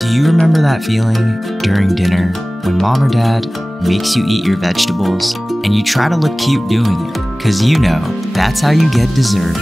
Do you remember that feeling during dinner when mom or dad makes you eat your vegetables and you try to look cute doing it? Because you know that's how you get dessert.